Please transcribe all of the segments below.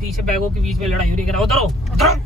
पीछे बैगों के बीच में लड़ाई हो रही है। उधर उधर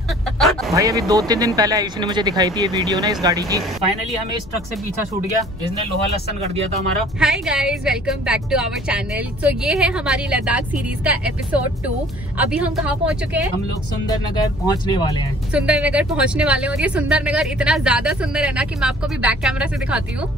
भाई अभी दो तीन दिन पहले आयुष ने मुझे दिखाई थी ये वीडियो ना इस गाड़ी की। फाइनली हमें इस ट्रक से पीछा छूट गया जिसने लोहा लसन कर दिया था हमारा। Hi guys welcome back to our channel so ये है हमारी लद्दाख सीरीज़ का एपिसोड टू अभी हम कहाँ पहुँच चुके हैं? हम लोग सुंदर नगर पहुँचने वाले हैं। सुंदर नगर पहुँचने वाले हैं। और ये सुंदर नगर इतना ज़्यादा सुंदर है ना कि मैं आपको भी बैक कैमरा से दिखाती हूँ।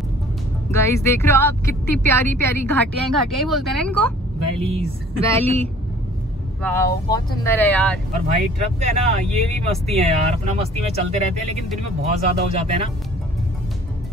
गाइस देख रहे हो आप कितनी प्यारी प्यारी घाटिया घाटिया ही बोलते हैं ना इनको? वैलीज वैली बहुत सुंदर है यार। और भाई ट्रक है ना ये भी मस्ती है यार अपना मस्ती में चलते रहते हैं लेकिन दिन में बहुत ज़्यादा हो जाते हैं ना।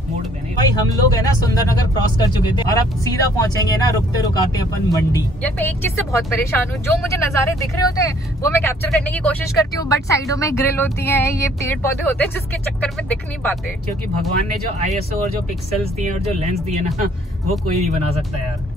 मूड पे नहीं। भाई हम लोग है ना सुंदर नगर क्रॉस कर चुके थे और अब सीधा पहुँचेंगे ना रुकते रुकाते अपन मंडी। यार मैं एक चीज़ से बहुत परेशान हूँ। जो मुझे नजारे दिख रहे होते हैं वो मैं कैप्चर करने की कोशिश करती हूँ बट साइडों में ग्रिल होती है ये पेड़ पौधे होते हैं जिसके चक्कर में दिख नहीं पाते। क्योंकि भगवान ने जो आईएसओ और जो पिक्सल्स दिए और जो लेंस दिए ना वो कोई नहीं बना सकता यार।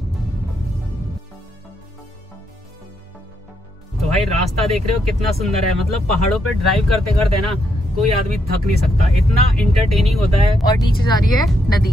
तो भाई रास्ता देख रहे हो कितना सुंदर है। मतलब पहाड़ों पे ड्राइव करते करते ना कोई आदमी थक नहीं सकता। इतना इंटरटेनिंग होता है। और नीचे जा रही है नदी।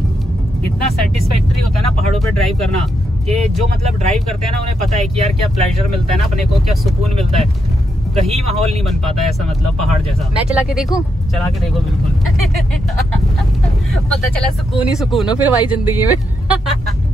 इतना सेटिस्फैक्ट्री होता है ना पहाड़ों पे ड्राइव करना कि जो मतलब ड्राइव करते हैं ना उन्हें पता है कि यार क्या प्लेजर मिलता है ना अपने को क्या सुकून मिलता है। कहीं माहौल नहीं बन पाता ऐसा मतलब पहाड़ जैसा। मैं चला के देखूँ? चला के देखो बिल्कुल। पता चला सुकून ही सुकून हो फिर भाई ज़िंदगी में।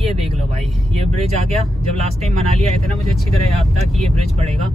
ये देख लो भाई, ये ब्रिज आ गया। जब लास्ट टाइम मनाली आए थे ना, मुझे अच्छी तरह याद था कि ये ब्रिज पड़ेगा।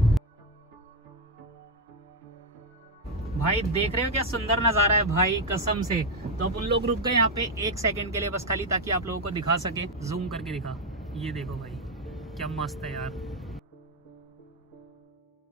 भाई, देख रहे हो क्या सुंदर नज़ारा है भाई, कसम से। तो अब उन लोग रुक गए यहाँ पे एक सेकंड के लिए बस खाली, ताकि आप लोगों को दिखा सके। जूम करके दिखा। ये देखो भाई, क्या मस्त है यार।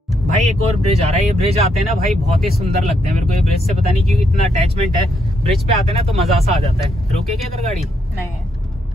भाई, एक और ब्रिज आ रहा है। ये ब्रिज आते हैं ना भाई, बहुत ही सुंदर लगते हैं। मेरे को ये ब्रिज से पता नहीं क्यों इतना अटैचमेंट है। ब्रिज पे आते हैं ना तो मज़ा सा आ जाता है। रोके क्या अगर गाड़ी? नहीं।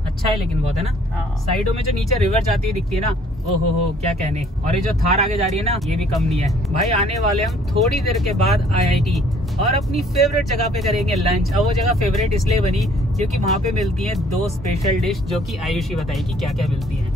अच्छा है लेकिन बहुत है ना। हाँ। साइडों में जो नीचे रिवर जाती है दिखती है ना ओ हो क्या कहने। और ये जो थार आगे जा रही है ना ये भी कम नहीं है। भाई आने वाले हम थोड़ी देर के बाद आईआईटी और अपनी फेवरेट जगह पे करेंगे लंच अब वो जगह फेवरेट इसलिए बनी क्योंकि वहाँ पे मिलती है दो स्पेशल डिश जो कि आयुषी बताएगी क्या क्या मिलती है।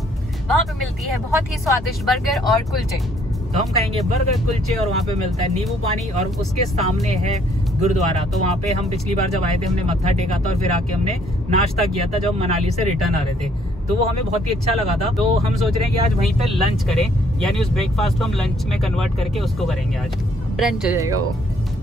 वहाँ पे मिलती है बहुत ही स्वादिष्ट बर्गर और कुलचे। तो हम खाएँगे बर्गर कुलचे और वहाँ पे मिलता है नींबू पानी और उसके सामने है गुरुद्वारा। तो वहाँ पे हम पिछली बार जब आए थे हमने मत्था टेका था और फिर आके हमने नाश्ता किया था जब मनाली से रिटर्न आ रहे थे। तो वो हमें बहुत ही अच्छा लगा था। तो हम सोच रहे हैं कि आज वहीं पे लंच करें यानी उस ब्रेकफास्ट को हम लंच में कन्वर्ट करके उसको करेंगे आज। ब्रंच हो जाएगा वो।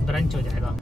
ब्रंच हो जाएगा।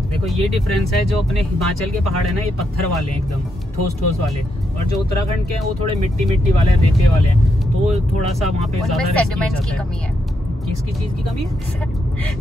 देखो ये डिफरेंस है जो अपने हिमाचल के पहाड़ है ना ये पत्थर वाले हैं एकदम ठोस ठोस वाले। और जो उत्तराखंड के हैं वो थोड़े मिट्टी मिट्टी वाले हैं रेते वाले हैं। तो थोड़ा सा वहाँ पे ज़्यादा की कमी है। किसकी चीज़ की कमी है?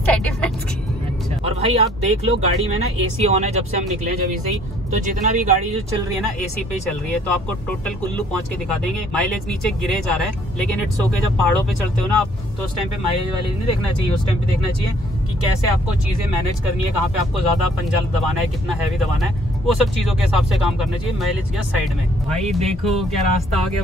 सेडिमेंट्स की। अच्छा। और भाई आप देख लो गाड़ी में ना एसी ऑन है जब से हम निकले हैं जब से ही। तो जितना भी गाड़ी जो चल रही है ना एसी पे चल रही है। तो आपको टोटल कुल्लू पहुँच के दिखा देंगे। माइलेज नीचे गिरे जा रहा है लेकिन इट्स ओके जब पहाड़ों पे चलते हो ना आप तो उस टाइम पे माइलेज वाइलेज नहीं देखना चाहिए। उस टाइम पे देखना चाहिए कि कैसे आपको चीज़ें मैनेज करनी है कहाँ पे आपको ज़्यादा पंजा दबाना है कितना हैवी दबाना है। वो सब चीज़ों के हिसाब से काम करना चाहिए माइलेज गया साइड में। भाई देखो क्या रास्ता आ गया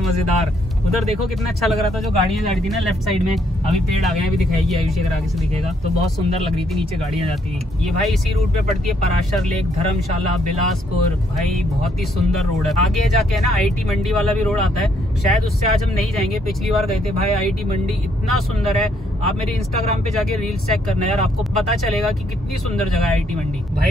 मज़ेदार। उधर देखो कितना अच्छा लग रहा था, जो गाड़ियाँ जा रही थी ना लेफ़्ट साइड में। अभी पेड़ आ भी अभी दिखाएगी, आयुष अगर आगे से दिखेगा। तो बहुत सुंदर लग रही थी, नीचे गाड़ियाँ जाती थी ये भाई इसी रूट पे पड़ती है, पराशर लेक धर्मशाला, बिलासपुर। भाई, बहुत ही सुंदर रोड है। आगे जाके है ना आईटी मंडी वाला भी रोड आता है शायद उससे आज हम नहीं जाएँगे। पिछली बार गए थे भाई आईटी मंडी, इतना सुंदर है। आप मेरे इंस्टाग्राम पे जाके रील्स चेक करना यार, आपको पता चलेगा कि कितनी सुंदर जगह है आईटी मंडी। भाई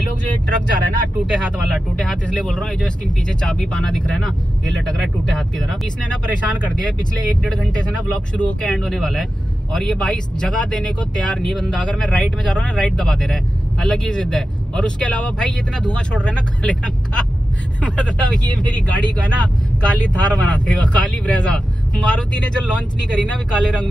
लोग जो ये ट्रक जा रहा है ना, टूटे हाथ वाला, टूटे हाथ इसलिए बोल रहा हूँ जो इसके पीछे चाबी पाना दिख रहा है ना, ये लटक रहा है टूटे हाथ की तरफ़ इसने ना परेशान कर दिया है, पिछले एक डेढ़ घंटे से ना ब्लॉग शुरू होकर एंड होने वाला है। और ये भाई जगह देने को तैयार नहीं बंदा। अगर मैं राइट में जा रहा हूँ ना राइट दबा दे रहा है। अलग ही जिद है। और उसके अलावा भाई ये इतना धुआँ छोड़ रहा है ना, काले रंग का। मतलब ये मेरी गाड़ी को ना काली थार बना देगा, काली ब्रेजा मारुति ने जो लॉन्च नहीं करी ना अभी काले रंग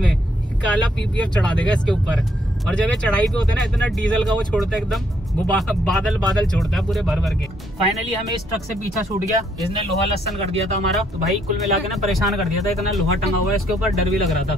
में, काला पीपीएफ चढ़ा देगा इसके ऊपर। और जब ये चढ़ाई पे होते हैं ना, इतना डीजल का वो छोड़ता है एकदम, वो बादल बादल छोड़ता है पूरे भर भर के। फाइनली हमें इस ट्रक से पीछा छूट गया, इसने लोहा लसन कर दिया था हमारा। तो भाई कुल मिला के ना परेशान कर दिया था, इतना लोहा टंगा हुआ है, इसके ऊपर डर भी लग रहा था।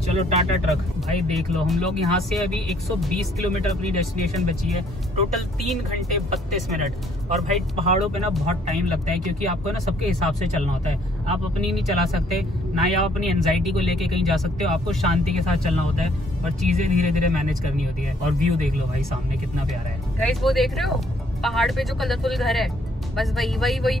चलो टाटा ट्रक भाई, देख लो, हम लोग यहाँ से अभी 120 किलोमीटर अपनी डेस्टिनेशन बची है। टोटल तीन घंटे बत्तीस मिनट। और भाई, पहाड़ों पे ना बहुत टाइम लगता है, क्योंकि आपको ना सबके हिसाब से चलना होता है। आप अपनी नहीं चला सकते, ना ही आप अपनी एनजाइटी को लेके कहीं जा सकते हो, आपको शांति के साथ चलना होता है, और चीज़ें धीरे धीरे मैनेज करनी होती है। और व्यू देख लो भाई, सामने कितना प्यारा है। वो देख रहे हो? पहाड़ पे जो कलरफुल घर है, बस वही वही वही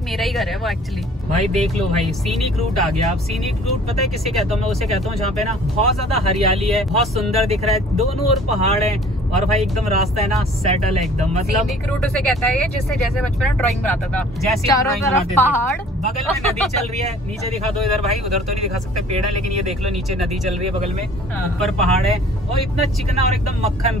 मेरा ही घर है वो एक्चुअली भाई देख लो भाई सीनिक रूट आ गया। आप सीनिक रूट पता है किसे कहता हूँ? मैं उसे कहता हूँ जहाँ पे ना बहुत ज़्यादा हरियाली है बहुत सुंदर दिख रहा है दोनों ओर पहाड़ है और भाई एकदम रास्ता है ना सेटल है एकदम मतलब सीनिक रूट उसे कहता है ये जिससे जैसे बचपन में ड्राइंग बनाता था। जैसे चारों तरफ़ पहाड़। बगल में नदी चल रही है नीचे दिखा दो इधर भाई उधर तो नहीं दिखा सकते पेड़ है लेकिन ये देख लो नीचे नदी चल रही है बगल में हाँ। ऊपर पहाड़ है और इतना चिकना और एकदम मक्खन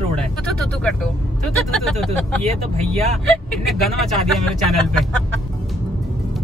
रोड है। तू तू तू तू कर दो। तु, तु, तु। ये तो भैया इनने गन मचा दिया मेरे चैनल पे।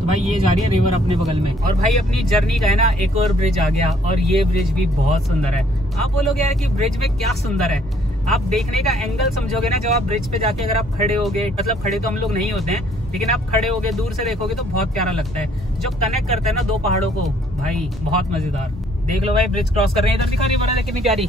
तो भाई ये जा रही है रिवर अपने बगल में। और भाई अपनी जर्नी का है ना एक और ब्रिज आ गया और ये ब्रिज भी बहुत सुंदर है। आप बोलोगे यार कि ब्रिज में क्या सुंदर है? आप देखने का एंगल समझोगे ना जब आप ब्रिज पे जाके अगर आप खड़े होगे मतलब खड़े तो हम लोग नहीं होते हैं लेकिन आप खड़े होगे दूर से देखोगे तो बहुत प्यारा लगता है। जो कनेक्ट करता है ना दो पहाड़ों को भाई बहुत मज़ेदार। देख लो भाई ब्रिज क्रॉस कर रहे हैं इधर दिखा रिवर है कितनी प्यारी।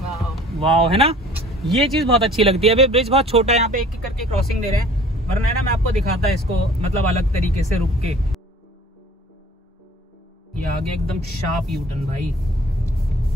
वाह है ना? ये चीज़ बहुत अच्छी लगती है। अभी ब्रिज बहुत छोटा है यहाँ पे एक एक करके क्रॉसिंग दे रहे हैं। वरना है ना मैं आपको दिखाता है इसको मतलब अलग तरीके से रुक के। ये आगे एकदम शार्प यूटर्न भाई।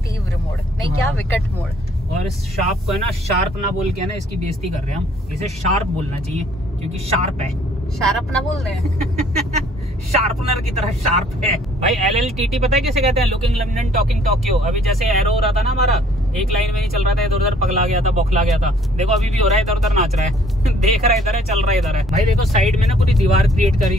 तीव्र मोड़ नहीं क्या हाँ। विकट मोड़। और इस शार्प को है ना शार्प ना बोल के है ना इसकी बेइज्जती कर रहे हैं हम। इसे शार्प बोलना चाहिए क्योंकि शार्प है। शार्प ना बोल रहे शार्पनर की तरह शार्प है। भाई एल एल टी टी पता है किसे कहते हैं? लुकिंग लंडन टॉकिंग टोक्यो अभी जैसे एरो हो रहा था ना हमारा एक लाइन में नहीं चल रहा था इधर उधर पगला गया था बौखला गया था। देखो अभी भी हो रहा है इधर उधर नाच रहा है। देख रहा है इधर है चल रहा है इधर है। भाई देखो साइड में ना पूरी दीवार क्रिएट करी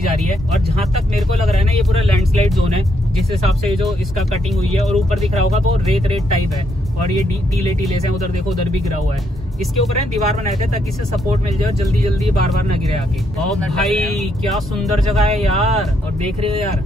जा रही है और जहाँ तक मेरे को लग रहा है ना ये पूरा लैंडस्लाइड जोन है। जिस हिसाब से जो इसका कटिंग हुई है और ऊपर दिख रहा होगा वो रेत रेत टाइप है। और ये टीले टीले से उधर देखो उधर भी गिरा हुआ है। इसके ऊपर है दीवार बनाए थे ताकि इसे सपोर्ट मिल जाए और जल्दी जल्दी बार बार ना गिरे आके और भाई क्या सुंदर जगह है यार। और देख रहे हो यार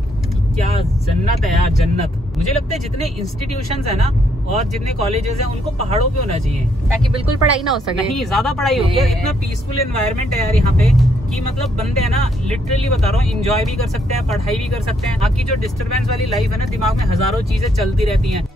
क्या जन्नत है यार जन्नत। मुझे लगता है जितने इंस्टीट्यूशन है ना और जितने कॉलेजेस हैं उनको पहाड़ों पे होना चाहिए। ताकि बिल्कुल पढ़ाई ना हो सके। नहीं ज़्यादा पढ़ाई होगी इतना पीसफुल एनवायरनमेंट है यार यहाँ पे कि मतलब बंदे है ना लिटरली बता रहा हूँ इंजॉय भी कर सकते हैं पढ़ाई भी कर सकते हैं। बाकी जो डिस्टर्बेंस वाली लाइफ है ना दिमाग में हज़ारों चीज़ें चलती रहती हैं।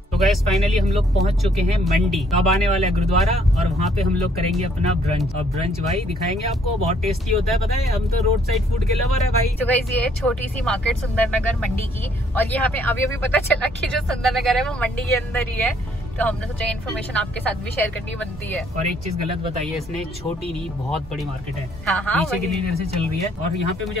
गैस फाइनली हम लोग पहुँच चुके हैं मंडी। अब आने वाला है गुरुद्वारा? और वहाँ पे हम लोग करेंगे अपना ब्रंच और ब्रंच भाई, दिखाएँगे आपको, बहुत टेस्टी होता है, पता है? हम तो रोड साइड फ़ूड के लवर है भाई। तो गैस ये छोटी सी मार्केट सुंदर नगर मंडी की। और यहाँ पे अभी अभी पता चला की जो सुंदर नगर है, वो मंडी के अंदर ही है। तो हमने सोचा इन्फॉर्मेशन आपके साथ भी शेयर करनी बनती है। और एक चीज़ गलत बताई है इसने छोटी नहीं बहुत बड़ी मार्केट है। हाँ हाँ पीछे। कितनी से चल रही है और यहाँ पे मुझे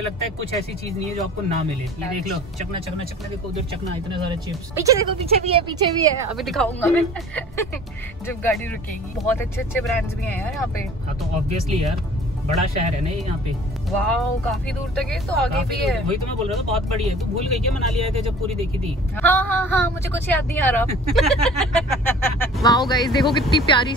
लगता है कुछ ऐसी चीज़ नहीं है जो आपको ना मिले। ये देख लो। चकना चकना चकना देखो उधर चकना इतने सारे चिप्स पीछे देखो पीछे भी है पीछे भी है। अभी दिखाऊँगा मैं। जब गाड़ी रुकेगी। बहुत अच्छे अच्छे ब्रांड्स भी है यार यहाँ पे। हाँ तो ऑब्वियसली यार बड़ा शहर है ना यहाँ पे। वाह काफ़ी दूर तक है तो आगे भी है। वही तो मैं बोल रहा था बहुत बड़ी है। तू भूल गई क्या? मनाली आए थे जब पूरी देखी थी। हाँ हाँ हाँ मुझे कुछ याद नहीं आ रहा। वाह गाइस देखो कितनी प्यारी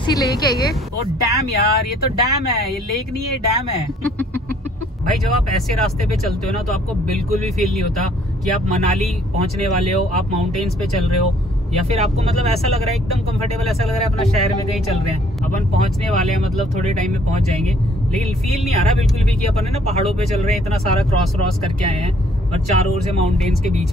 सी लेक है ये। ओ डैम यार ये तो डैम है ये लेक नहीं है डैम है। भाई जब आप ऐसे रास्ते पे चलते हो ना तो आपको बिल्कुल भी फील नहीं होता कि आप मनाली पहुँचने वाले हो आप माउंटेन्स पे चल रहे हो। या फिर आपको मतलब ऐसा लग रहा है एकदम कंफर्टेबल ऐसा लग रहा है अपना शहर में कहीं चल रहे हैं। अपन पहुँचने वाले हैं मतलब थोड़े टाइम में पहुँच जाएँगे। लेकिन फील नहीं आ रहा बिल्कुल भी कि अपन है ना पहाड़ों पे चल रहे हैं इतना सारा क्रॉस क्रॉस करके आए हैं और चारों ओर से माउंटेन्स के बीच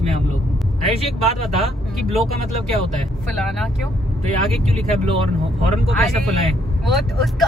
में हम लोग। आयुषी एक बात बता कि ब्लो का मतलब क्या होता है? फुलाना क्यों? तो ये आगे क्यों लिखा है ब्लो हॉर्न हॉर्न को कैसे फुलाए? वो तो उसका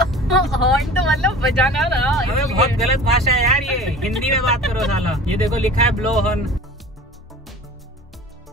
हॉर्न तो मतलब बजाना अबे बहुत गलत भाषा है यार ये। हिंदी में बात करो साला। ये देखो लिखा है ब्लो हॉर्न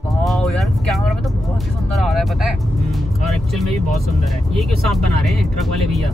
वाह यार कैमरा में तो बहुत ही सुंदर आ रहा है पता है? हम्म, और एक्चुअल में भी बहुत सुंदर है। ये क्यों सांप बना रहे हैं? ट्रक वाले भैया।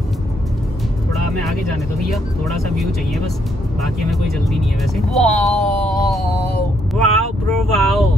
थोड़ा हमें आगे जाने तो भैया। थोड़ा सा व्यू चाहिए बस। बाकी हमें कोई जल्दी नहीं है वैसे। Wow wow bro wow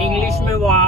English में वाओ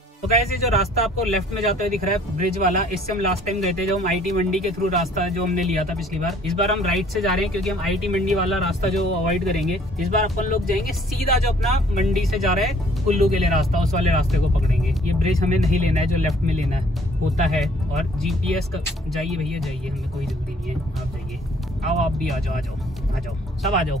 तो कैसे जो रास्ता आपको लेफ़्ट में जाते हुए दिख रहा है ब्रिज वाला, इससे हम लास्ट टाइम गए थे जो हम आईटी मंडी के थ्रू रास्ता जो हमने लिया था पिछली बार। इस बार हम राइट से जा रहे हैं क्योंकि हम आईटी मंडी वाला रास्ता जो अवॉइड करेंगे, इस बार अपन लोग जाएँगे सीधा जो अपना मंडी से जा रहे हैं, कुल्लू के लिए रास्ता, उस वाले रास्ते को पकड़ेंगे। ये ब्रिज हमें नहीं लेना है, जो लेफ़्ट में लेना है, होता है। और जीपीएस का, जाइए भैया, जाइए, हमें कोई ज़रूरी नहीं है, आप जाइए। आओ, आप भी आ जाओ आ जाओ। आ जाओ सब आ जाओ।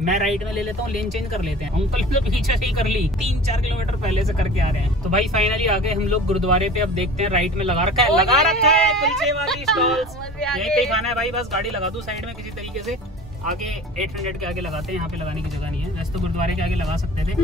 मैं राइट में ले लेता हूँ लेन चेंज कर लेते हैं। अंकल ने तो पीछे से ही कर ली। तीन चार किलोमीटर पहले से करके आ रहे हैं। तो भाई फाइनली आ गए हम लोग गुरुद्वारे पे। अब देखते हैं राइट में लगा रखा है। लगा रखा है कुलचे वाली स्टॉल्स यही कहीं खाना है भाई। बस गाड़ी लगा दूँ साइड में किसी तरीके से। आगे 800 के आगे लगाते हैं। यहाँ पे लगाने की जगह नहीं है। वैसे तो गुरुद्वारे के आगे लगा सकते थे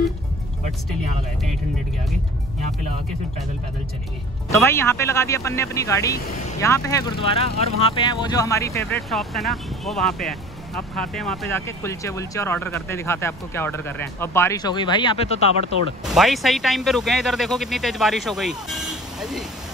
बट स्टिल यहाँ लगाए थे 800 के आगे। यहाँ पे लगा के फिर पैदल पैदल चलेंगे तो भाई यहाँ पे लगा दी अपन ने अपनी गाड़ी। यहाँ पे है गुरुद्वारा और वहाँ पे है वो जो हमारी फेवरेट शॉप्स है ना वो वहाँ पे है। अब खाते हैं वहाँ पे जाके कुलचे वुलचे और ऑर्डर करते हैं दिखाते हैं आपको क्या ऑर्डर कर रहे हैं। और बारिश हो गई भाई यहाँ पे तो ताबड़तोड़। भाई सही टाइम पे रुके हैं इधर देखो कितनी तेज बारिश हो गई।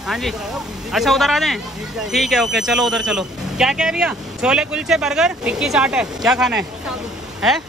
हाँ जी। अच्छा उधर आ जाए? ठीक है ओके चलो उधर चलो। क्या क्या है? भैया छोले कुलचे बर्गर टिक्की चाट है। क्या खाना है? है?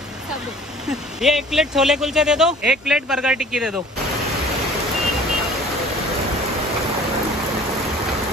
ये एक प्लेट छोले कुलचे दे दो एक प्लेट बर्गर टिक्की दे दो।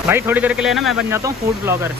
भाई थोड़ी देर के लिए ना मैं बन जाता हूँ फ़ूड ब्लॉगर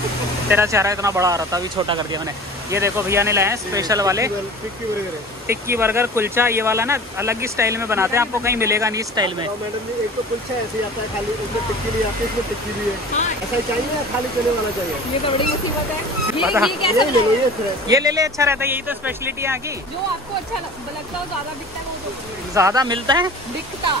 तेरा चेहरा इतना बड़ा आ रहा था अभी छोटा कर दिया मैंने। ये देखो भैया ने लाए हैं स्पेशल वाले। टिक्की बर्गर है टिक्की बर्गर कुलचा ये वाला ना अलग ही स्टाइल में बनाते हैं आपको कहीं मिलेगा नहीं इस स्टाइल में। मैडम एक तो कुलचा ऐसे आता है खाली उसमें टिक्की नहीं आती इसमें टिक्की भी है। हाँ। ऐसा चाहिए या खाली चने वाला चाहिए? ये तो बड़ी मुसीबत है। ये ये ये ले लो ये ले ले अच्छा रहता है यही तो स्पेशलिटी यहाँ की। जो आपको अच्छा लगता हो ज़्यादा बिकता है तो। ज़्यादा मिलता है? बिकता।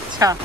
अच्छा।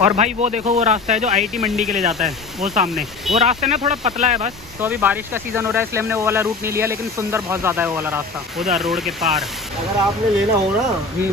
और भाई वो देखो वो रास्ता है जो आईटी मंडी के लिए जाता है वो सामने। वो रास्ता ना थोड़ा पतला है बस तो अभी बारिश का सीज़न हो रहा है इसलिए हमने वो वाला रूट नहीं लिया लेकिन सुंदर बहुत ज़्यादा है वो वाला रास्ता उधर रोड के पार। अगर आपने लेना हो ना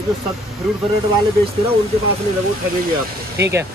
तो सब फ्रूट फ्रूट वाले बेचते ना उनके पास नहीं लगो ठगेंगे आपको। ठीक है।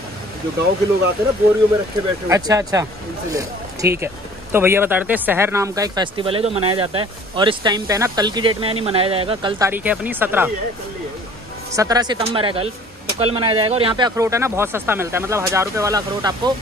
जो गाँव के लोग आते हैं ना बोरियो में रखे बैठे अच्छा अच्छा। ठीक है। तो भैया बता रहे थे शहर नाम का एक फेस्टिवल है जो मनाया जाता है और इस टाइम पे ना कल की डेट में नहीं मनाया जाएगा कल तारीख है अपनी सत्रह। सत्रह सितंबर है कल। तो कल मनाया जाएगा और यहाँ पे अखरोट है ना बहुत सस्ता मिलता है। मतलब हज़ार रुपये वाला अखरोट आपको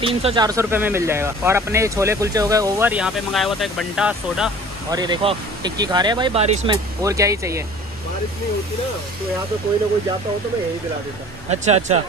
तीन सौ चार सौ रुपये में मिल जाएगा। और अपने छोले कुलचे हो गए ओवर यहाँ पे मंगाया हुआ था एक बंटा सोडा और ये देखो टिक्की खा रहे हैं भाई बारिश में और क्या ही चाहिए? बारिश नहीं होती ना तो यहाँ पे कोई ना कोई जाता हो तो मैं यही दिला देता। अच्छा अच्छा।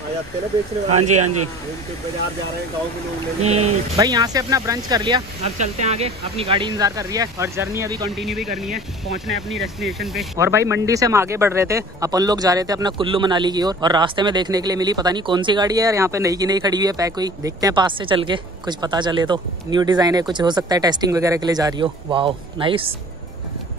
आ ना बेचने हाँ जी हाँ जी। बाज़ार जा रहे हैं गाँव के लोग भाई यहाँ से अपना ब्रंच कर लिया। अब चलते हैं आगे। अपनी गाड़ी इंतज़ार कर रही है और जर्नी अभी कंटिन्यू भी करनी है। पहुँचना है अपनी डेस्टिनेशन पे। और भाई मंडी से हम आगे बढ़ रहे थे। अपन लोग जा रहे थे अपना कुल्लू मनाली की ओर। और रास्ते में देखने के लिए मिली पता नहीं कौन सी गाड़ी है यार। यहाँ पे नई की नई खड़ी हुई है पैक हुई। देखते हैं पास से चल के। कुछ पता चले तो। न्यू डिज़ाइन है कुछ हो सकता है टेस्टिंग वगैरह के लिए जा रही हो। वाह नाइस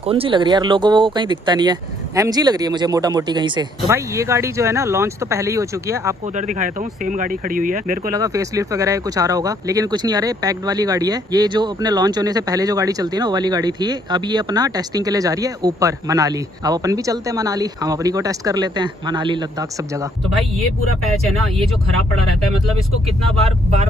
कौन सी लग रही है यार? लोगों को कहीं दिखता नहीं है। एमजी लग रही है मुझे मोटा मोटी कहीं से। तो भाई ये गाड़ी जो है ना लॉन्च तो पहले ही हो चुकी है। आपको उधर दिखाया हूँ सेम गाड़ी खड़ी हुई है। मेरे को लगा फेस लिफ्ट वगैरह कुछ आ रहा होगा लेकिन कुछ नहीं आ रहा है पैक्ड वाली गाड़ी है। ये जो अपने लॉन्च होने से पहले जो गाड़ी चलती है ना वो वाली गाड़ी थी। अब ये अपना टेस्टिंग के लिए जा रही है ऊपर मनाली। अब अपन भी चलते हैं मनाली। हम अपनी को टेस्ट कर लेते हैं मनाली लद्दाख सब जगह। तो भाई ये पूरा पैच है ना ये जो खराब पड़ा रहता है मतलब इसको कितना बार बार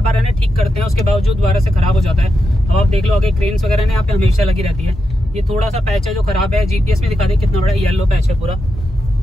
बार है ना ठीक करते हैं उसके बावजूद दोबारा से खराब हो जाता है। अब आप देख लो आगे क्रेन्स वगैरह ना यहाँ पे हमेशा लगी रहती है। ये थोड़ा सा पैच है जो खराब है जीपीएस में दिखा दे कितना बड़ा येलो पैच है पूरा।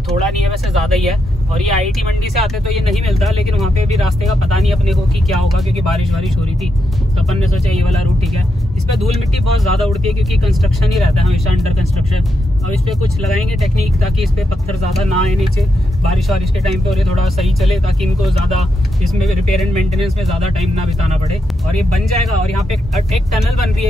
थोड़ा नहीं है वैसे ज़्यादा ही है। और ये आईटी मंडी से आते तो ये नहीं मिलता लेकिन वहाँ पे भी रास्ते का पता नहीं अपने को कि क्या होगा क्योंकि बारिश वारिश हो रही थी। तो अपन ने सोचा ये वाला रूट ठीक है। इस पर धूल मिट्टी बहुत ज़्यादा उड़ती है क्योंकि कंस्ट्रक्शन ही रहता है हमेशा अंडर कंस्ट्रक्शन अब इस पे कुछ लगाएँगे टेक्निक ताकि इस पर पत्थर ज़्यादा ना आए नीचे बारिश वारिश के टाइम पर थोड़ा सही चले ताकि इनको ज़्यादा इसमें रिपेयर एंड मेंटेनेंस में ज़्यादा टाइम ना बिताना पड़े। और ये बन जाएगा और यहाँ पे एक, टनल बन रही है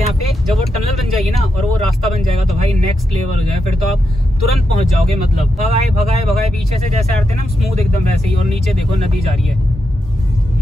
यहाँ पे। जब वो टनल बन जाएगी ना और वो रास्ता बन जाएगा तो भाई नेक्स्ट लेवल हो जाए फिर तो आप तुरंत पहुँच जाओगे मतलब। भगाए भगाए भगाए पीछे से जैसे आते ना स्मूथ एकदम वैसे ही और नीचे देखो नदी जा रही है।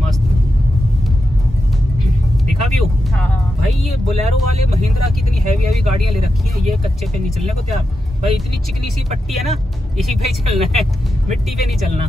मस्त। दिखा व्यू? हाँ भाई ये बोलेरो वाले महिंद्रा की इतनी हैवी हैवी गाड़ियाँ ले रखी हैं ये कच्चे पे नहीं चलने को तैयार। भाई इतनी चिकनी सी पट्टी है ना इसी पे ही चलना है मिट्टी पे नहीं चलना।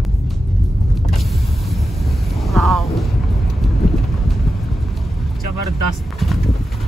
ज़बरदस्त।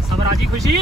सबराजी खुशी?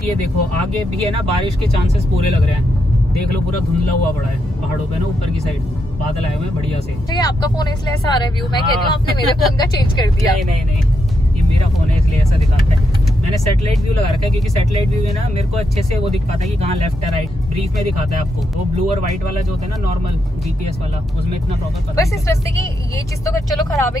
ये देखो आगे भी है ना बारिश के चांसेस पूरे लग रहे हैं। देख लो पूरा धुंधला हुआ पड़ा है पहाड़ों पे ना ऊपर की साइड बादल आए हुए हैं बढ़िया से। तो ये आपका फ़ोन है इसलिए ऐसा आ रहा है व्यू मैं कह रही हूँ हाँ। आपने मेरे फ़ोन का चेंज कर दिया। नहीं नहीं नहीं ये मेरा फ़ोन है इसलिए ऐसा दिखाता है। मैंने सेटेलाइट व्यू लगा रखा है क्योंकि सैटेलाइट व्यू है ना मेरे को अच्छे से वो दिख पाता है कि कहाँ लेफ़्ट है राइट ब्रीफ में दिखाता है आपको। वो ब्लू और व्हाइट वाला जो होता है ना नॉर्मल जीपीएस वाला उसमें इतना प्रॉपर पता बस इस रास्ते की ये चीज़ तो चलो खराब है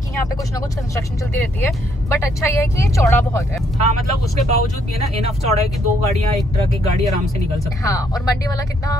कि यहाँ पे कुछ ना कुछ कंस्ट्रक्शन चलती रहती है बट अच्छा ये है कि ये चौड़ा बहुत है। हाँ मतलब उसके बावजूद भी है ना इनफ चौड़ा है कि दो गाड़ियाँ एक ट्रक एक गाड़ी आराम से निकल सकती हाँ। और मंडी वाला कितना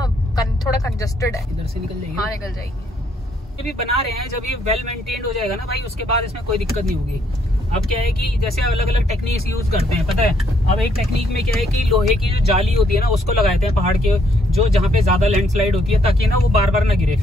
थोड़ा कंजस्टेड है। है इधर से निकल जाएगी हाँ निकल जाएगी। भी बना रहे हैं जब ये वेल मेंटेन्ड हो जाएगा ना भाई उसके बाद इसमें कोई दिक्कत नहीं होगी। अब क्या है कि जैसे अलग अलग टेक्निक्स यूज़ करते हैं, पता है? अब एक टेक्निक में क्या है कि लोहे की जो जाली होती है ना, उसको लगाते हैं पहाड़ के, जो जहाँ पे ज़्यादा लैंडस्लाइड होती है, ताकि ना वो बार बार ना गिरे।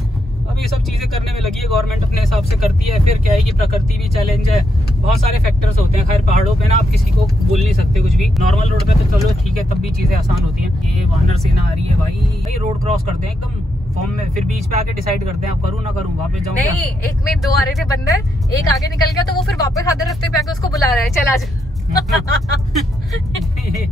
अब ये सब चीज़ें करने में लगी है गवर्नमेंट अपने हिसाब से करती है, फिर क्या है कि प्रकृति भी चैलेंज है। बहुत सारे फैक्टर्स होते हैं, खैर पहाड़ों पे ना आप किसी को बोल नहीं सकते कुछ भी। नॉर्मल रोड पे तो चलो ठीक है, तब भी चीज़ें आसान होती हैं। ये वानर सेना आ रही है भाई। भाई रोड क्रॉस करते हैं एकदम। फॉर्म में फिर बीच पे आके डिसाइड करते हैं अब करूँ ना करूँ वापस जाऊँ क्या? नहीं एक में दो आ रहे थे बंदर एक आगे निकल गया तो वो फिर वापस आधे रास्ते पे आके उसको बुला रहा है चल आज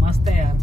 मस्त है यार।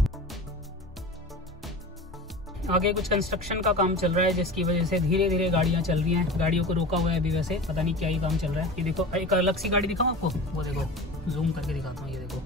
आगे कुछ कंस्ट्रक्शन का काम चल रहा है जिसकी वजह से धीरे धीरे गाड़ियाँ चल रही हैं। गाड़ियों को रोका हुआ है अभी वैसे पता नहीं क्या ही काम चल रहा है। ये देखो एक अलग सी गाड़ी दिखाऊँ आपको? वो देखो जूम करके दिखाता हूँ ये देखो।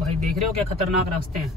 भाई देख रहे हो क्या खतरनाक रास्ते हैं?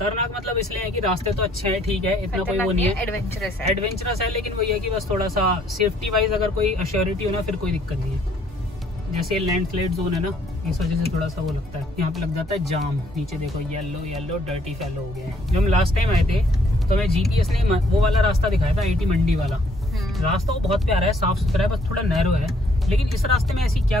खतरनाक मतलब इसलिए है कि रास्ते तो अच्छे हैं ठीक है इतना कोई वो नहीं है। एडवेंचरस है। एडवेंचरस है लेकिन वही है कि बस थोड़ा सा सेफ्टी वाइज अगर कोई अश्योरिटी हो ना फिर कोई दिक्कत नहीं है। जैसे लैंडस्लाइड जोन है ना इस वजह से थोड़ा सा वो लगता है। यहाँ पे लग जाता है जाम नीचे देखो येलो येलो डर्टी फैलो हो गए हैं। जब हम लास्ट टाइम आए थे तो हमें जीपीएस ने वो वाला रास्ता दिखाया था आईटी मंडी वाला। हम्म। रास्ता वो बहुत प्यारा है साफ़ सुथरा है बस थोड़ा नैरो है। लेकिन इस रास्ते में ऐसी क्या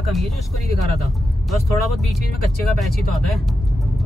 कमी है जो इसको नहीं दिखा रहा था? बस थोड़ा बहुत बीच बीच में कच्चे का पैच ही तो आता है।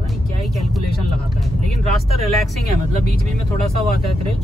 पता नहीं क्या ही कैलकुलेशन लगाता है। लेकिन रास्ता रिलैक्सिंग है मतलब बीच बीच में थोड़ा सा वो आता है थ्रिल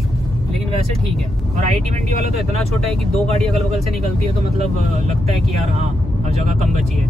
लेकिन वैसे ठीक है। और आईटी मंडी वाला तो इतना छोटा है कि दो गाड़ी अगल बगल से निकलती है तो मतलब लगता है कि यार हाँ अब जगह कम बची है।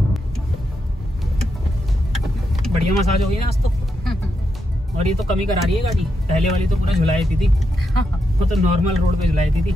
बढ़िया मसाज होगी ना आज तो। और ये तो कमी करा रही है गाड़ी। पहले वाली तो पूरा झुलाई थी, थी। वो तो नॉर्मल रोड पे झुलाई थी, थी।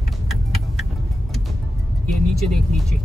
ये नीचे देख नीचे।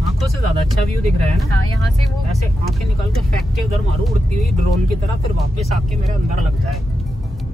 आँखों से ज़्यादा अच्छा व्यू दिख रहा है ना? हाँ यहाँ से वो ऐसे आँखें निकाल के फेंक के उधर मारू उड़ती हुई ड्रोन की तरह फिर वापस आके मेरे अंदर लग जाए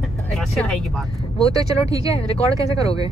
कैसे अच्छा। रहेगी बात? वो तो चलो ठीक है रिकॉर्ड कैसे करोगे?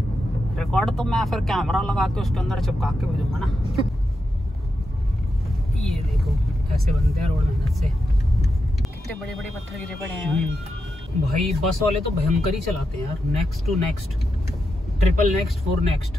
रिकॉर्ड तो मैं फिर कैमरा लगा के उसके अंदर चिपका के भेजूँगा ना। ये देखो ऐसे बनते हैं रोड मेहनत से। कितने बड़े बड़े पत्थर गिरे पड़े हैं। हम्म। भाई बस वाले तो भयंकर ही चलाते हैं यार। Next two next triple next four next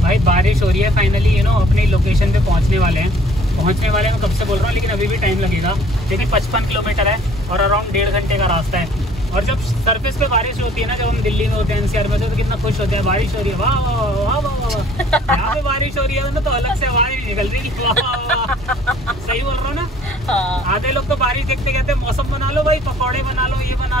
भाई बारिश हो रही है फाइनली यू नो अपनी लोकेशन पे पहुँचने वाले हैं। पहुँचने वाले हैं मैं कब से बोल रहा हूँ लेकिन अभी भी टाइम लगेगा। क्योंकि पचपन किलोमीटर है और अराउंड डेढ़ घंटे का रास्ता है। और जब सरफेस पे बारिश होती है ना जब हम दिल्ली में होते हैं एनसीआर में तो कितना खुश होते हैं बारिश हो रही है वाह वाह वाह वाह वाह वाह। यहाँ पे बारिश हो रही है ना तो अलग से आवाज़ भी निकल रही है वाह वाह वाह। सही बोल रहा हूँ ना? हाँ। आधे लोग तो बारिश देखते कहते हैं मौसम बना लो भाई पकौड़े बना लो ये बना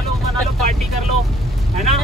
लो वो बना लो पार्टी कर लो है ना?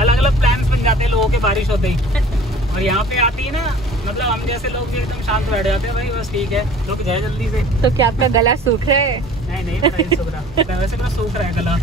अलग अलग प्लान्स बन जाते हैं लोगों के बारिश होते ही। और यहाँ पे आती है ना मतलब हम जैसे लोग भी एकदम शांत बैठ जाते हैं भाई बस ठीक है लोग जाए जल्दी से। तो क्या आपका गला सूख रहा है? नहीं नहीं नहीं सूख रहा। वैसे मेरा सूख रहा है गला।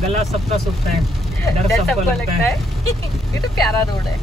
गला सबका सूखता है डर सबको लगता है। ये तो प्यारा रोड है।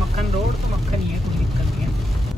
मक्खन रोड तो मक्खन ही है कोई दिक्कत नहीं है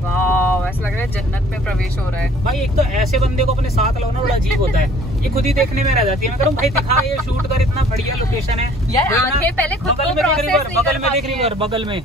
वाह ऐसा लग रहा है जन्नत में प्रवेश हो रहा है। भाई एक तो ऐसे बंदे को अपने साथ लाना बड़ा अजीब होता है। ये खुद ही देखने में रह जाती है। मैं करूँ भाई दिखा ये शूट कर इतना बढ़िया लोकेशन है। यार, आँखें पहले खुद बगल में देख रिवर बगल में देख रिवर। बगल में।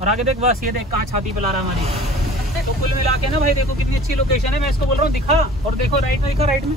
और आगे देख बस ये देख कहाँ छाती पिला रहा हमारी। तो कुल मिला के ना भाई देखो कितनी अच्छी लोकेशन है। मैं इसको बोल रहा हूँ दिखा और देखो राइट में दिखा राइट में।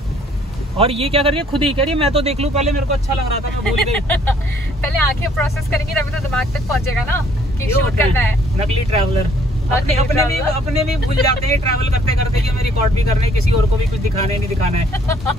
और ये क्या कर रही है? खुद ही कह रही है मैं तो देख लू पहले मेरे को अच्छा लग रहा था मैं भूल गई। पहले आँखें प्रोसेस करेंगी तभी तो दिमाग तक पहुंचेगा ना कि शूट करना है। नकली ट्रैवलर अपने अपने भी अपने भी भूल जाते हैं ट्रैवल करते करते कि हमें रिकॉर्ड भी करना है किसी और को भी कुछ दिखाना है नहीं दिखाना है।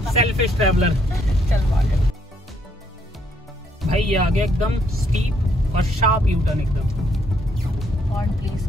सेल्फिश ट्रैवलर भाई ये आ गया एकदम स्टीप और शार्प यू टर्न एकदम। ऑन प्लीज़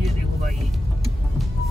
ये देखो भाई।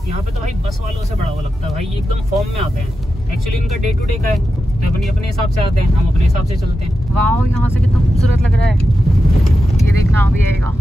यहाँ पे तो भाई बस वालों से बड़ा हुआ लगता है। भाई ये एकदम फॉर्म में आते हैं। एक्चुअली इनका डे टू डे का है। तो अपनी अपने हिसाब से आते हैं हम अपने हिसाब से चलते हैं। वाह यहाँ से कितना खूबसूरत लग रहा है। देखना अभी आएगा।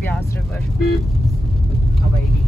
ब्यास रिवर अब आएगी।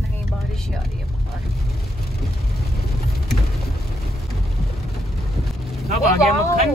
नहीं बारिश ही आ रही है बाहर। अब आ गया मक्खन।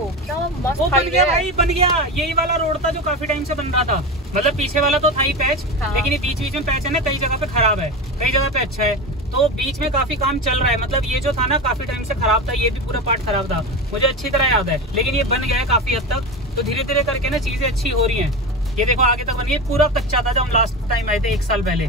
वो बन गया भाई बन गया। यही वाला रोड था जो काफ़ी टाइम से बन रहा था। मतलब पीछे वाला तो था ही पैच हाँ। लेकिन ये बीच बीच में पैच है ना कई जगह पे खराब है। कई जगह पे अच्छा है। तो बीच में काफ़ी काम चल रहा है। मतलब ये जो था ना काफ़ी टाइम से खराब था ये भी पूरा पार्ट खराब था। मुझे अच्छी तरह याद है। लेकिन ये बन गया है काफ़ी हद तक। तो धीरे धीरे करके ना चीज़ें अच्छी हो रही है। ये देखो आगे तक बन गई पूरा कच्चा था जब हम लास्ट टाइम आए थे एक साल पहले।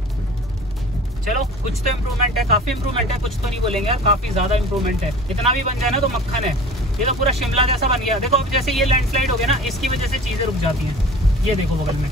चलो कुछ तो इम्प्रूवमेंट है। काफ़ी इम्प्रूवमेंट है कुछ तो नहीं बोलेंगे यार। काफ़ी ज़्यादा इम्प्रूवमेंट है। इतना भी बन जाए ना तो मक्खन है। ये तो पूरा शिमला जैसा बन गया। देखो अब जैसे ये लैंडस्लाइड हो गया ना इसकी वजह से चीज़ें रुक जाती हैं। ये देखो बगल में।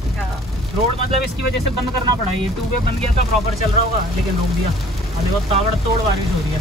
रोड मतलब इसकी वजह से बंद करना पड़ा। ये टू वे बन गया था प्रॉपर चल रहा होगा लेकिन रोक दिया। और देखो ताबड़ तोड़ बारिश हो रही है।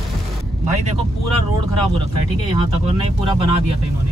भाई देखो, पूरा रोड खराब हो रखा है, ठीक है, यहाँ तक, वरना ये पूरा बना दिया था इन्होंने।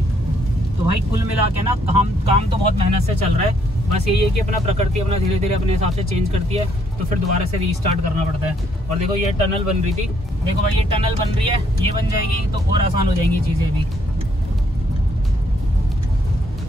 तो भाई कुल मिला के ना काम काम तो बहुत मेहनत से चल रहा है। बस यही है कि अपना प्रकृति अपना धीरे धीरे अपने हिसाब से चेंज करती है तो फिर दोबारा से रीस्टार्ट करना पड़ता है। और देखो, ये टनल बन रही थी। देखो भाई, ये टनल बन रही है, ये बन जाएगी तो और आसान हो जाएँगी चीज़ें भी।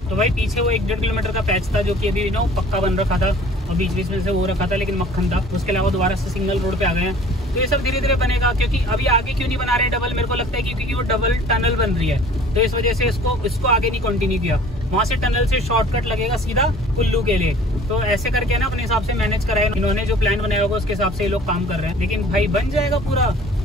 तो भाई, पीछे वो एक डेढ़ किलोमीटर का पैच था, जो कि अभी नो पक्का बन रखा था। और बीच बीच में से वो रखा था, लेकिन मक्खन था। उसके अलावा दोबारा से सिंगल रोड पे आ गए हैं। तो ये सब धीरे धीरे बनेगा, क्योंकि अभी आगे क्यों नहीं बना रहे डबल मेरे को लगता है क्योंकि वो डबल टनल बन रही है। तो इस वजह से इसको इसको आगे नहीं कंटिन्यू किया। वहाँ से टनल से शॉर्टकट लगेगा सीधा कुल्लू के लिए। तो ऐसे करके ना, अपने हिसाब से मैनेज कराए इन्होंने जो प्लान बनाया होगा, उसके हिसाब से ये लोग काम कर रहे हैं। लेकिन भाई बन जाएगा पूरा।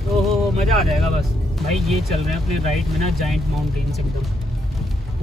तो मज़ा आ जाएगा बस। भाई ये चल रहे हैं अपने राइट में ना जाइंट माउंटेन्स एकदम।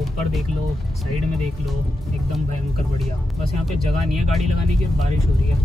ऊपर देख लो, साइड में देख लो, एकदम भयंकर बढ़िया। बस यहाँ पे जगह नहीं है गाड़ी लगाने की और बारिश हो रही है।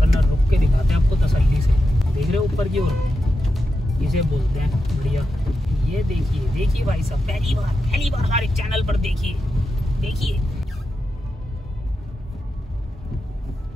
वरना रुक के दिखाते हैं आपको तसल्ली से। देख रहे हो ऊपर की ओर? इसे बोलते हैं बढ़िया। ये देखिए देखिए भाई साहब, पहली बार पहली बार हमारे चैनल पर देखिए। देखिए।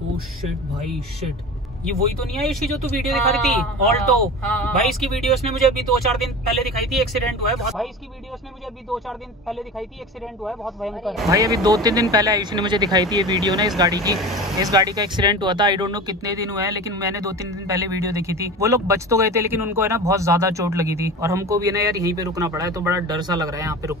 ओ शिट भाई शिट ये वही तो नहीं है इसी जो तू वीडियो दिखा रही थी? हाँ, ऑल्टो हाँ। भाई इसकी वीडियोस ने मुझे अभी दो चार दिन पहले दिखाई थी एक्सीडेंट हुआ है बहुत। भाई इसकी वीडियोस ने मुझे अभी दो चार दिन पहले दिखाई थी एक्सीडेंट हुआ है बहुत भयंकर। भाई अभी दो तीन दिन पहले आयुष ने मुझे दिखाई थी ये वीडियो ना इस गाड़ी की। इस गाड़ी का एक्सीडेंट हुआ था आई डोंट नो कितने दिन हुए हैं लेकिन मैंने दो तीन दिन पहले वीडियो देखी थी। वो लोग बच तो गए थे लेकिन उनको है ना बहुत ज़्यादा चोट लगी थी। और हमको भी ना यार यहीं पे रुकना पड़ा है तो बड़ा डर सा लग रहा है यहाँ पे रुक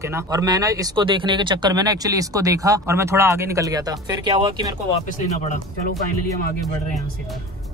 के ना। और मैं ना इसको देखने के चक्कर में ना एक्चुअली इसको देखा और मैं थोड़ा आगे निकल गया था। फिर क्या हुआ कि मेरे को वापस लेना पड़ा। चलो फाइनली हम आगे बढ़ रहे हैं यहाँ से।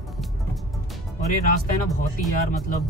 और ये रास्ता है ना बहुत ही यार मतलब।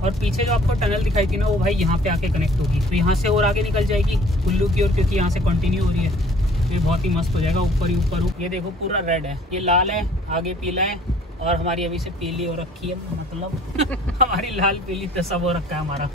और पीछे जो आपको टनल दिखाई थी ना, वो भाई यहाँ पे आके कनेक्ट होगी। तो यहाँ से और आगे निकल जाएगी कुल्लू की ओर, क्योंकि यहाँ से कंटिन्यू हो रही है। तो ये बहुत ही मस्त हो जाएगा, ऊपर ही ऊपर। ये देखो, पूरा रेड है। ये लाल है, आगे पीला है, और हमारी अभी से पीली हो रखी है मतलब। हमारी लाल पीली तो सब हो रखा है हमारा।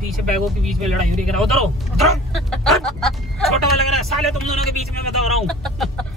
पीछे बैगों के बीच में लड़ाई हो रही है। उधरो छोटा लग रहा है, साले, तुम दोनों के बीच में बता रहा हूँ।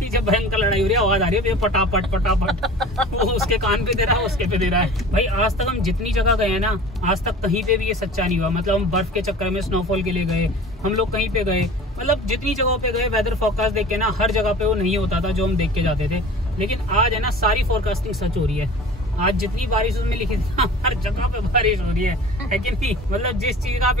पीछे भयंकर लड़ाई हो रही है, आवाज़ आ रही है पटापट पटापट वो उसके कान पे दे रहा है, उसके पे दे रहा है। भाई, आज तक हम जितनी जगह गए हैं ना, आज तक कहीं पे भी ये सच्चा नहीं हुआ। मतलब हम बर्फ़ के चक्कर में स्नोफॉल के लिए गए, हम लोग कहीं पे गए। मतलब जितनी जगहों पे गए वेदर फोरकास्ट देख के ना, हर जगह पे वो नहीं होता था जो हम देख के जाते थे। लेकिन आज है ना, सारी फोरकास्टिंग सच हो रही है। आज जितनी बारिश उसमें लिखी थी, हर जगह पे बारिश हो रही है। कि नहीं? मतलब जिस चीज़ का आप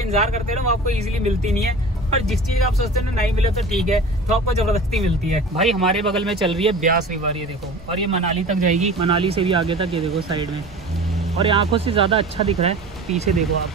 इंतज़ार करते हो ना वो आपको इजीली मिलती नहीं है। और जिस चीज़ का आप सोचते हो नहीं मिले तो ठीक है तो आपको ज़बरदस्ती मिलती है। भाई, हमारे बगल में चल रही है ब्यास रिवर ये देखो। और ये मनाली तक जाएगी। मनाली से भी आगे तक, ये देखो, साइड में। और ये आँखों से ज़्यादा अच्छा दिख रहा है। पीछे देखो आप।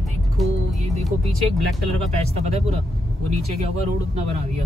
देखो, ये देखो, पीछे एक ब्लैक कलर का पैच था, पता है पूरा? वो नीचे क्या होगा रोड उतना बना दिया।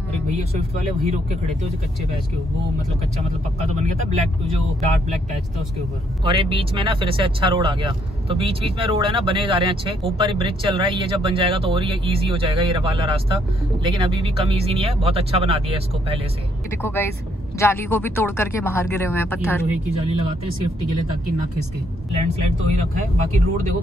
और एक भैया स्विफ्ट वाले वहीं रोक के खड़े थे उस कच्चे पैच के वो मतलब कच्चा मतलब पक्का तो बन गया था ब्लैक जो डार्क ब्लैक पैच था उसके ऊपर। और ये बीच में ना फिर से अच्छा रोड आ गया। तो बीच बीच में रोड है ना बने जा रहे हैं अच्छे। ऊपर ब्रिज चल रहा है ये जब बन जाएगा तो और ये ईजी हो जाएगा ये वाला रास्ता। लेकिन अभी भी कम ईजी नहीं है बहुत अच्छा बना दिया इसको पहले से। देखो गाइस जाली को भी तोड़ करके बाहर गिरे हुए हैं पत्थर। लोहे की जाली लगाते हैं सेफ्टी के लिए ताकि ना खिसके। लैंडस्लाइड तो ही रखा है बाकी रोड देखो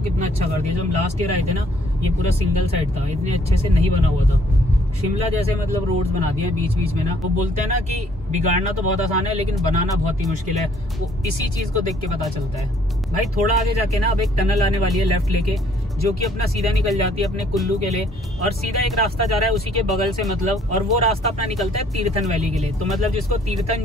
कितना अच्छा कर दिया। जब हम लास्ट ईयर आए थे ना ये पूरा सिंगल साइड था, इतने अच्छे से नहीं बना हुआ था। शिमला जैसे मतलब रोड्स बना दिए बीच बीच में ना। वो बोलते हैं ना कि बिगाड़ना तो बहुत आसान है, लेकिन बनाना बहुत ही मुश्किल है। वो इसी चीज़ को देख के पता चलता है। भाई थोड़ा आगे जाके ना अब एक टनल आने वाली है लेफ़्ट लेके। जो कि अपना सीधा निकल जाती है अपने कुल्लू के लिए और सीधा एक रास्ता जा रहा है उसी के बगल से मतलब और वो रास्ता अपना निकलता है तीर्थन वैली के लिए। तो मतलब जिसको तीर्थन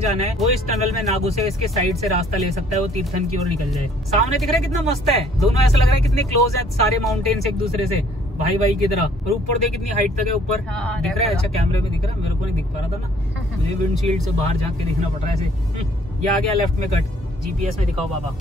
जाना है वो इस टनल में ना घुसे इसके साइड से रास्ता ले सकता है वो तीर्थन की ओर निकल जाए। सामने दिख रहा है कितना मस्त है। दोनों ऐसा लग रहा है कितने क्लोज है सारे माउंटेन्स एक दूसरे से। भाई भाई की तरह। और ऊपर देख कितनी हाइट तक है ऊपर। हाँ, दिख रहा है? अच्छा कैमरे में दिख रहा है? मेरे को नहीं दिख पा रहा था ना। मुझे विंडशील्ड से बाहर झाँक के देखना पड़ रहा है ऐसे। ये आ गया लेफ़्ट में कट जीपीएस में दिखाओ बाबा।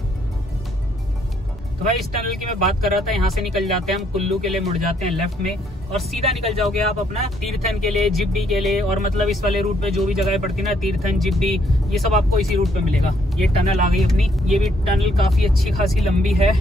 तो भाई इस टनल की मैं बात कर रहा था, यहाँ से निकल जाते हैं हम, कुल्लू के लिए मुड़ जाते हैं लेफ़्ट में, और सीधा निकल जाओगे आप अपना तीर्थन के लिए, जिब्बी के लिए, और मतलब इस वाले रूट पे जो भी जगह पड़ती है ना, तीर्थन, जिब्बी, ये सब आपको इसी रूट पे मिलेगा। ये टनल आ गई अपनी, ये भी टनल काफ़ी अच्छी खासी लंबी है।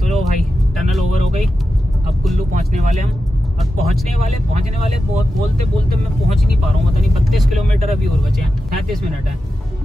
तो लो भाई टनल ओवर हो गई। अब कुल्लू पहुँचने वाले हम। और पहुँचने वाले पहुँचने वाले बहुत, बोलते बोलते मैं पहुँच नहीं पा रहा हूँ, पता नहीं, बत्तीस किलोमीटर अभी और बचे हैं, तैतीस मिनट है।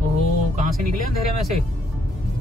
ओहो, कहाँ से निकले अंधेरे में से?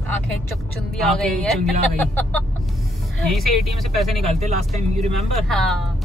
आँखें चुकचुंदी आ गई है। चुंगिया गई। यहीं से एटीएम से पैसे निकालते लास्ट टाइम यू रिमेम्बर हाँ।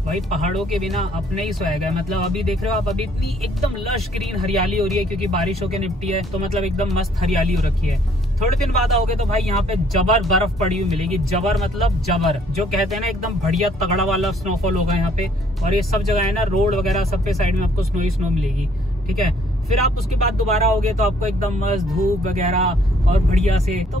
भाई पहाड़ों के बिना अपने ही स्वैग है। मतलब अभी देख रहे हो आप अभी इतनी एकदम लश ग्रीन हरियाली हो रही है क्योंकि बारिश होके निपटी है तो मतलब एकदम मस्त हरियाली हो रखी है। थोड़े दिन बाद आओगे तो भाई यहाँ पे जबर बर्फ़ पड़ी हुई मिलेगी। जबर मतलब जबर जो कहते हैं ना एकदम बढ़िया तगड़ा वाला स्नोफॉल होगा यहाँ पे। और ये सब जगह है ना रोड वगैरह सब पे साइड में आपको स्नो ही स्नो मिलेगी। ठीक है? फिर आप उसके बाद दोबारा आओगे तो आपको एकदम मस्त धूप वगैरह और बढ़िया से। तो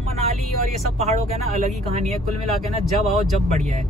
मनाली और ये सब पहाड़ों का ना अलग ही कहानी है। कुल मिला के ना जब आओ जब बढ़िया है।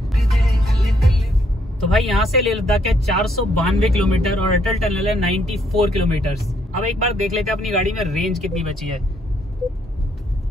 तो भाई यहाँ से ले लद्दाख है चार सौ बानवे किलोमीटर और अटल टनल है 94 किलोमीटर अब एक बार देख लेते हैं अपनी गाड़ी में रेंज कितनी बची है।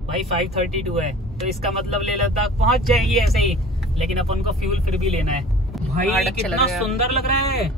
भाई 532 है। तो इसका मतलब ले लद्दाख पहुँच जाएगी ऐसे ही। लेकिन अपन को फ्यूल फिर भी लेना है। भाई कितना सुंदर लग रहा है।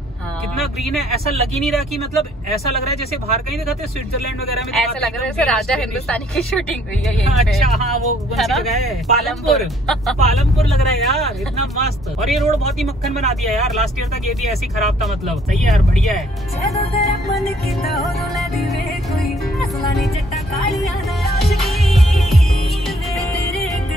कितना हाँ। ग्रीन है? ऐसा लग ही नहीं रहा कि मतलब ऐसा लग रहा है जैसे बाहर कहीं दिखाते स्विट्जरलैंड वगैरह में ऐसा लग रहा है राजा हिंदुस्तानी की शूटिंग हुई है अच्छा हाँ वो जगह है? पालमपुर। पालमपुर। लग रहा है यार इतना मस्त। और ये रोड बहुत ही मक्खन बना दिया यार लास्ट ईयर तक ये भी ऐसी खराब था मतलब। सही है यार बढ़िया है।